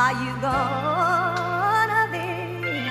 Are you gonna be?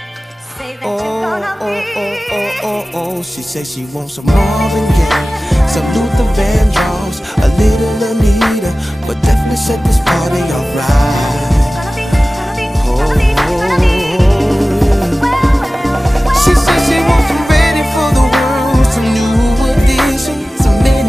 Say that Oh, you're gonna oh, be. oh, oh, oh, oh. She says she wants some Marvin Gaye, some Luther Vandross, a little Anita, but definitely set this party alright. Gonna be, gonna be, gonna be, gonna be. Well, well, well, She said she wants some ready for the world, some new edition, some many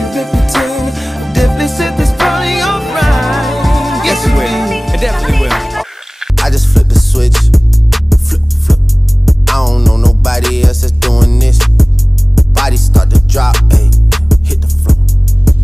Definitely switch, flip, flip. I don't know nobody else that's doing this. Body start to drop, ayy, hit the floor.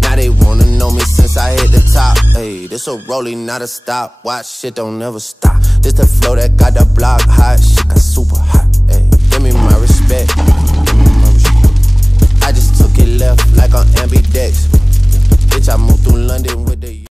Now they wanna know me since I hit the top, ayy. This a rolling, not a stop. Watch shit don't never stop. This the flow that got the block hot,